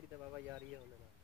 मेरी तो बाबा यार ही होने वाला